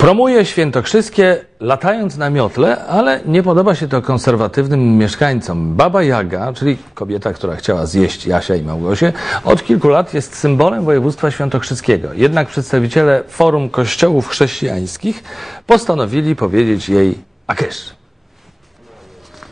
Promuje świętokrzyskie latając na miotle, ale nie podoba się to konserwatywnym mieszkańcom. Baba Jaga, czyli kobieta, która chciała zjeść Jasia i Małgosię, od kilku lat jest symbolem województwa świętokrzyskiego. Jednak przedstawiciele Forum Kościołów Chrześcijańskich postanowili powiedzieć jej akysz.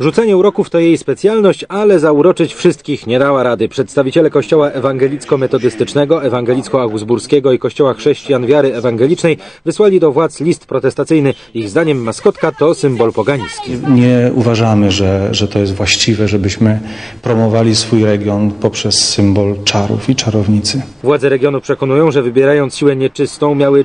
Rzucenie uroków to jej specjalność, ale zauroczyć wszystkich nie dała rady. Przedstawiciele Kościoła Ewangelicko-Metodystycznego, Ewangelicko-Augsburskiego i Kościoła Chrześcijan Wiary Ewangelicznej wysłali do władz list protestacyjny. Ich zdaniem maskotka to symbol pogański. Nie uważamy, że, że to jest właściwe, żebyśmy promowali swój region poprzez symbol czarów i czarownicy. Władze regionu przekonują, że wybierając siłę nieczystą miały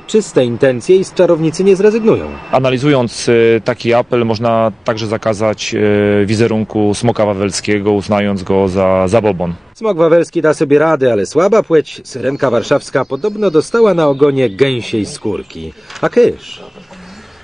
czyste intencje i z czarownicy nie zrezygnują. Analizując y, taki apel, można także zakazać y, wizerunku smoka wawelskiego, uznając go za zabobon. Smok wawelski da sobie radę, ale słaba płeć, syrenka warszawska, podobno dostała na ogonie gęsiej skórki. A kysz?